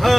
हा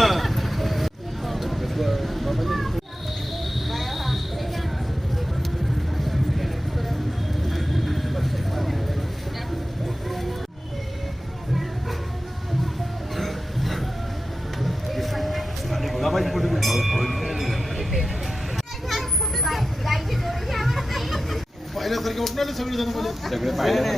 पाहिल्यासारखे उठणारे सगळे जण मध्ये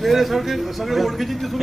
चेहरे सारखे सगळे ओळखीचे दिसून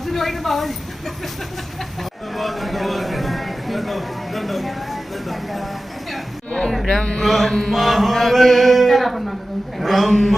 അച്ഛനുമായിട്ട് പവൻ. ബ്രഹ്മ ബ്രഹ്മ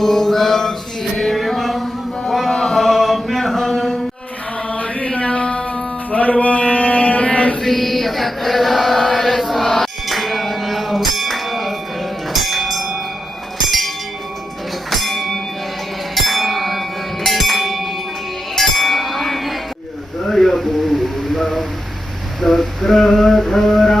चक्रधरा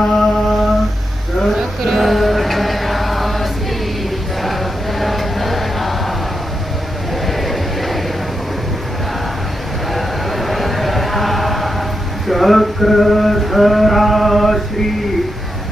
चक्रधरा श्री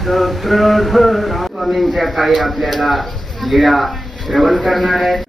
चक्रधरा स्वामींच्या काही आपल्याला लीळा श्रवण करणार आहेत.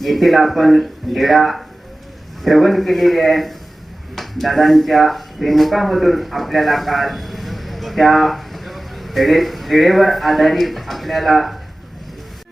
येथील आपण लीळा श्रवण केलेली आहे दादांच्या श्रीमुखामधून आपल्याला काल त्या वेळेवर आधारित आपल्याला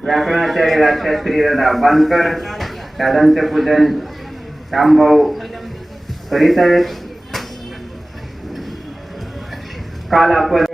व्याकरणाचार्य राजशास्त्री दादा बांधकर दादांचं पूजन रामभाऊ करीत आहेत काल आपण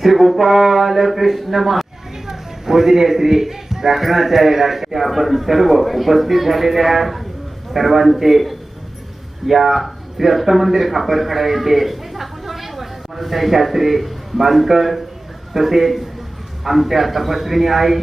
श्री गोपाल कृष्ण महा पूजनीय श्री व्याकरणाचार्य राष्ट्रीय आपण सर्व उपस्थित झालेल्या सर्वांचे या श्री अष्टमंदिर खापरखडा येथे शास्त्री बांधकर तसेच आमच्या तपस्विनी आई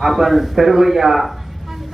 आपण सर्व या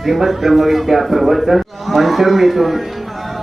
श्रीमद ब्रह्मविद्या प्रवचन मंचरूम येथून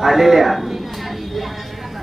आलेल्या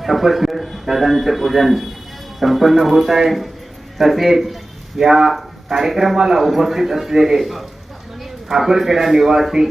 तपस्वी दादांचं पूजन संपन्न होत आहे. तसेच या कार्यक्रमाला उपस्थित असलेले खापरखेडा निवासी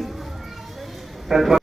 सर्व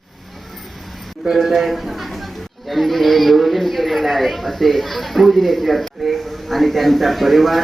करत आहेत. त्यांनी हे नियोजन केलेलं आहे असे पूजनीय श्री आणि त्यांचा परिवार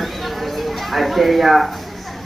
आजच्या या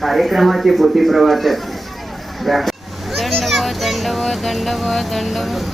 कार्यक्रमाचे पोथी प्रवाचक व्याक- दंडवत दंडवत दंडवत.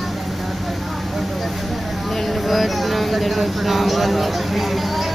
दंडवत दंडवत प्रणाम दंडवत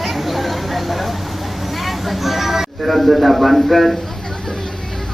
प्रणाम दादा बांधकर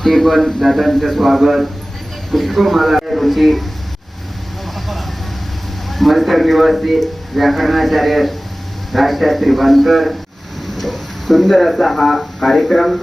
ते पण दादांचं स्वागत. पुष्पमाला ऋषी मंत्र निवासी व्याकरणाचार्य राजशास्त्री बांधकर सुंदर असा हा कार्यक्रम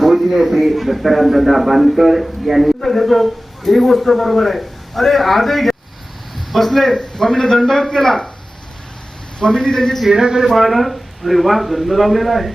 पूजनीय श्री दत्तराम दादा बांधकर यांनी घेतो. ही गोष्ट बरोबर आहे. अरे आजही बसले. स्वामीने दंडवत केला. स्वामींनी त्यांच्या चेहऱ्याकडे पाहणं अरे वा गंध लावलेला आहे.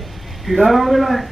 किडा लावलेला आहे.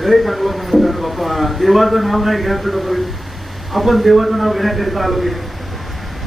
लय चांगलं म्हणतात बाप्पा. देवाचं नाव नाही घ्यायचं का आपण देवाचं नाव घेण्याकरिता आलो की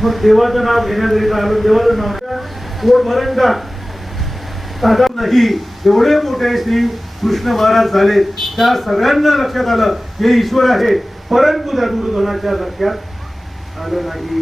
मग देवाचं नाव घेण्याकरिता आलो देवाचं नाव कोण पोट भरण का? दादा नाही. एवढे मोठे श्री कृष्ण महाराज झाले. त्या सगळ्यांना लक्षात आलं हे ईश्वर आहे. परंतु त्या दुर्धनाच्या लक्षात आलं नाही.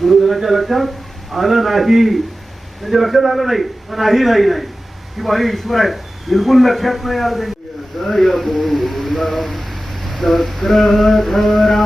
दुर्धनाच्या लक्षात आलं नाही. त्यांच्या लक्षात आलं नाही पण नाही नाही नाही. की बा हे ईश्वर आहेत. बिलकुल लक्षात नाही आलं त्यांनी चक्रधरा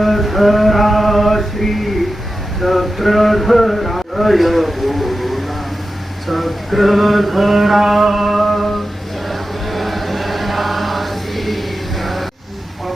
चक्रधरा श्री चक्रधरा बोला चक्रधरा.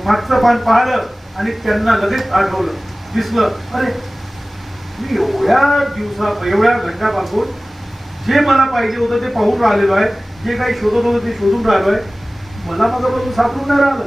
मागचं पान पाहिलं आणि त्यांना लगेच आठवलं. दिसलं अरे मी एवढ्या दिवसा एवढ्या घंटापासून जे मला पाहिजे होतं ते पाहून राहिलेलो आहे जे काही शोधत होतं ते शोधून राहिलो आहे. मला मागापासून सापडून नाही राहिलं.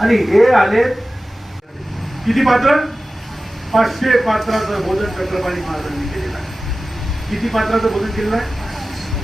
आणि हे आले किती पात्र? पाचशे पात्राचं भोजन चक्रपाणी महाराजांनी केलेलं आहे. किती पात्राचं भोजन केलेलं आहे?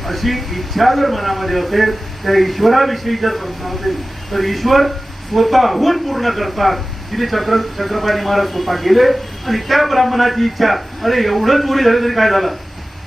अशी इच्छा जर मनामध्ये असेल त्या ईश्वराविषयी जर संस्था असेल तर ईश्वर स्वतःहून पूर्ण करतात. तिथे छत्र छत्रपती महाराज स्वतः गेले आणि त्या ब्राह्मणाची इच्छा अरे एवढं चोरी झाली तरी काय झालं?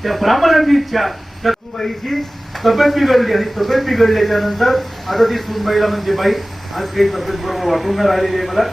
त्या ब्राह्मणाची इच्छा त्या सुनबाईची तब्येत बिघडली आणि तब्येत बिघडल्याच्या नंतर आता ती सुनबाईला म्हणजे बाई आज काही तब्येत बरोबर वाटून नाही राहिलेली आहे मला.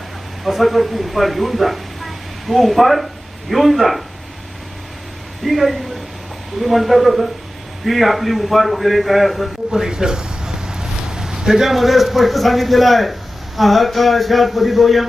असं कर तू उपाय घेऊन जा. तू उपाय घेऊन जा. ठीक आहे. तुम्ही म्हणता तसं. की आपली उपार वगैरे काय असं उपनिषद त्याच्यामध्ये स्पष्ट सांगितलेलं आहे. आकाशात पतितोयम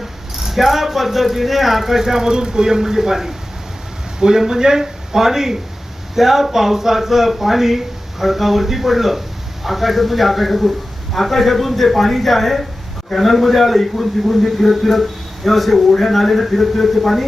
त्या पद्धतीने आकाशामधून कोयम म्हणजे पाणी. कोयम म्हणजे पाणी. त्या पावसाचं पाणी खडकावरती पडलं. आकाशात म्हणजे आकाशातून. आकाशातून ते पाणी जे आहे कॅनलमध्ये आलं इकडून तिकडून जे फिरत फिरत हे असे ओढ्या नाल्यानं फिरत फिरत ते पाणी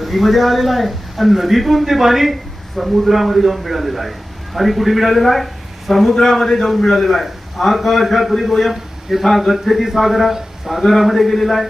नदीमध्ये आलेलं आहे. आणि नदीतून ते पाणी समुद्रामध्ये जाऊन मिळालेलं आहे. आणि कुठे मिळालेलं आहे? समुद्रामध्ये जाऊन मिळालेलं आहे. आकाशात परितोयम यथा गच्छती सागरा. सागरामध्ये गेलेला आहे.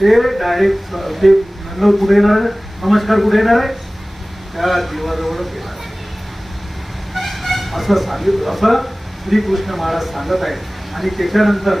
ते डायरेक्ट ते नंद कुठे येणार नमस्कार कुठे येणार आहे? त्या देवाजवळच येणार असं सांगितलं असं श्रीकृष्ण महाराज सांगत आहेत. आणि त्याच्यानंतर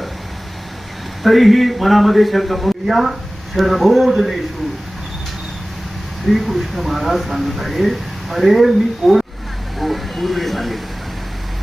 तरीही मनामध्ये शंका या शरभोजनेशू श्रीकृष्ण महाराज सांगत आहे अरे मी कोण हो, पूर्वी सांगितलं.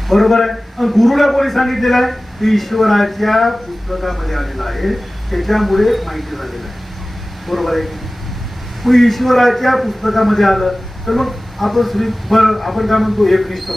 बरोबर आहे? गुरुला कोणी सांगितलेलं आहे? ते ईश्वराच्या पुस्तकामध्ये आलेलं आहे त्याच्यामुळे माहिती झालेलं आहे. बरोबर आहे? की मग ईश्वराच्या पुस्तकामध्ये आलं तर मग आपण श्री आपण काय म्हणतो? एक निष्ठ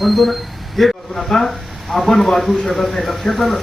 म्हणतो ना एक आपण आता आपण वाचू शकत नाही. लक्षात आलं?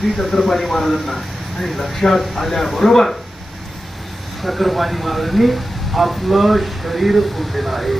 श्री छत्रपाणी महाराजांना. आणि लक्षात आल्याबरोबर चक्रपाणी महाराजांनी आपलं शरीर सोडलेलं आहे.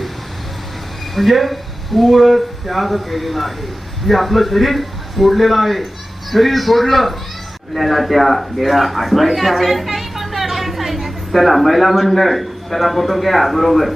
म्हणजे पूर्ण त्याग केलेला आहे. म्हणजे आपलं शरीर सोडलेलं आहे. शरीर सोडलं. आपल्याला त्या डेरा आठवायच्या आहेत. चला महिला मंडळ चला फोटो घ्या बरोबर.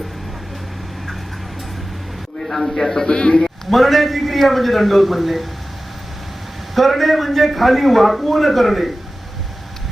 मरण्याची क्रिया म्हणजे दंडवत म्हणणे करणे म्हणजे खाली वाकवून करणे.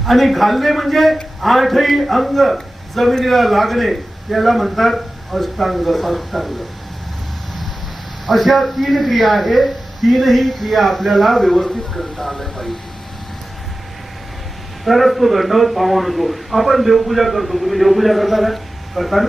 आणि घालणे म्हणजे आठही अंग जमिनीला लागणे. त्याला म्हणतात अष्टांग अष्टांग. अशा तीन क्रिया आहे तीनही क्रिया आपल्याला व्यवस्थित करता आल्या पाहिजे. तरच तो दंडवत पावा होतो. आपण देवपूजा करतो. तुम्ही देवपूजा करता का? करता ना?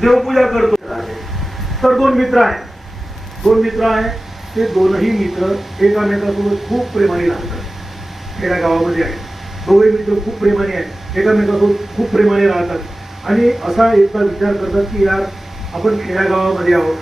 देवपूजा करतो. तर दोन मित्र आहेत. दोन मित्र आहे ते दोनही मित्र एकामेकासोबत खूप प्रेमाने राहतात. खेड्या गावामध्ये आहे दोघे मित्र खूप प्रेमाने आहेत. एकामेकासोबत खूप प्रेमाने राहतात. आणि असा एकदा विचार करतात की यार आपण खेड्या गावामध्ये आहोत.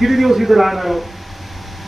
किती दिवस इथं राहणार आहोत?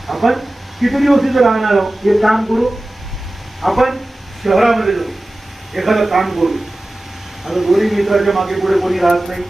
आपण किती दिवस इथं राहणार आहोत? हे काम करू. आपण शहरामध्ये जाऊ. एखादं काम करू. आता दोन्ही मित्राच्या मागे पुढे कोणी राहत नाही.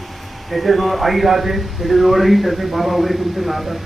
त्याच्याजवळ आई राहते. त्याच्याजवळही त्याचे बाबा वगैरे तुमचे राहतात.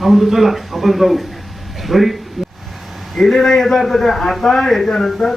हा म्हणतो चला आपण जाऊ. घरी गेले नाही याचा अर्थ काय? आता याच्यानंतर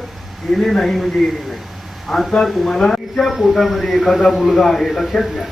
गेले नाही म्हणजे गेले नाही. आता तुम्हाला तिच्या पोटामध्ये एखादा मुलगा आहे लक्षात घ्या.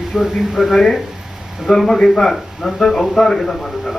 ईश्वर तीन प्रकारे जन्म घेतात नंतर अवतार घेतात माणसाला.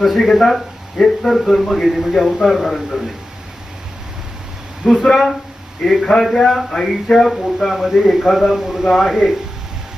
कसे घेतात? एक तर जन्म घेणे म्हणजे अवतार धारण करणे. दुसरा एखाद्या आईच्या पोटामध्ये एखादा मुलगा आहे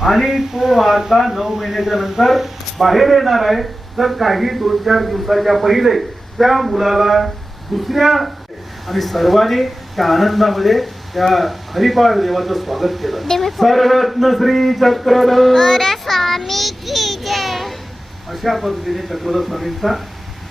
आणि तो आता नऊ महिन्याच्या नंतर बाहेर येणार आहे तर काही दोन चार दिवसाच्या पहिले त्या मुलाला दुसऱ्या आणि सर्वांनी त्या आनंदामध्ये त्या हरिपाळ देवाचं स्वागत केलं. सर्वरत्न श्री चक्रधर. स्वामी की जय. अशा पद्धतीने चक्रधर स्वामींचा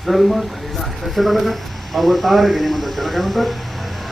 जन्म झालेला आहे. लक्षात आलं का? अवतार घेणे म्हणतात त्याला काय म्हणतात?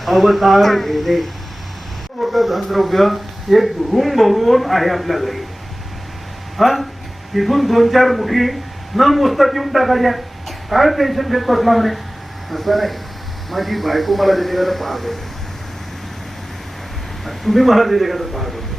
अवतार घेणे. मोठं धनद्रव्य एक रूम भरून आहे आपल्या घरी. हा? तिथून दोन चार मुठी न मोजता देऊन टाकायच्या काय टेन्शन घेत बसला म्हणे? असं नाही. माझी बायको मला दिली का तर पाहत. होते तुम्ही मला दिले का तर पाहत होते.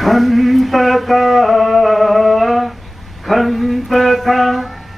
खंत का खंत का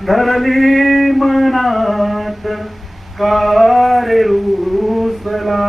धरली मनात कारे रुसला.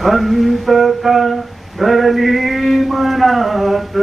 खंत का धरली मनात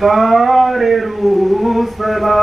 कारे रुसला.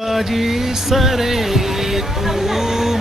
माझी सरे तू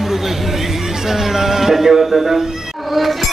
मृगही सडा. धन्यवाद दादा.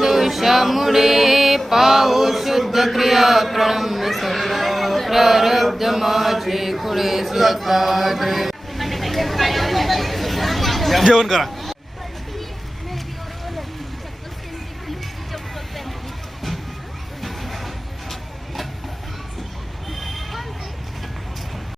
दोषामुळे पाऊ शुद्ध क्रिया प्रणम्य सर्व प्रारब्ध माझे कुळे स्वतः जेवण करा.